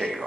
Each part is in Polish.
Kaczyńskiego,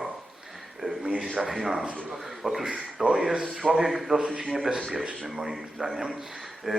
e, ministra finansów. Otóż to jest człowiek dosyć niebezpieczny moim zdaniem, e,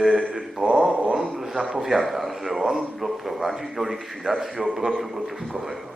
bo on zapowiada, że on doprowadzi do likwidacji obrotu gotówkowego.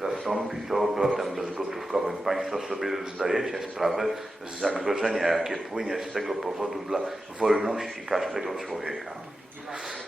Zastąpi to obrotem bezgotówkowym. Państwo sobie zdajecie sprawę z zagrożenia, jakie płynie z tego powodu dla wolności każdego człowieka.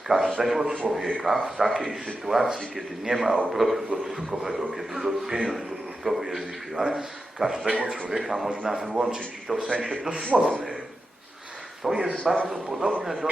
Każdego człowieka w takiej sytuacji, kiedy nie ma obrotu gotówkowego, kiedy pieniądz gotówkowy jest likwidowany, każdego człowieka można wyłączyć i to w sensie dosłownym. To jest bardzo podobne do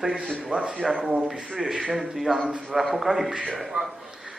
tej sytuacji, jaką opisuje święty Jan w Apokalipsie.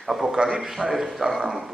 Apokalipsa jest tam,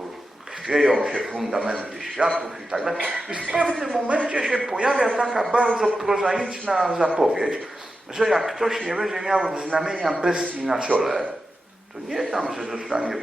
chwieją się fundamenty światów i tak dalej. I w pewnym momencie się pojawia taka bardzo prozaiczna zapowiedź, że jak ktoś nie będzie miał znamienia bestii na czole, to nie tam, że zostanie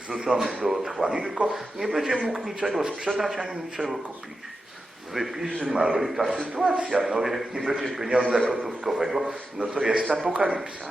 wrzucony do otchłani, tylko nie będzie mógł niczego sprzedać ani niczego kupić. Wypis, maluj ta sytuacja. No jak nie będzie pieniądza gotówkowego, no to jest apokalipsa.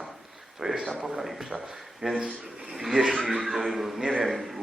To jest apokalipsa. Więc jeśli, y, nie wiem,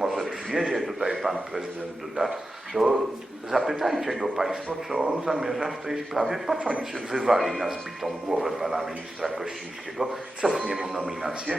może przyjedzie tutaj pan prezydent Duda, to zapytajcie go państwo, co on zamierza w tej sprawie począć. Czy wywali na zbitą głowę pana ministra Kościńskiego, cofnie mu nominację,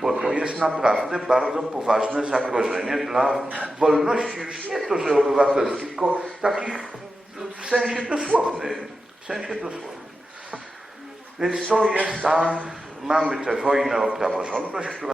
bo to jest naprawdę bardzo poważne zagrożenie dla wolności, już nie to, że obywatelskich, tylko takich w sensie dosłownym. W sensie dosłownym. Więc to jest ta, mamy tę wojnę o praworządność, która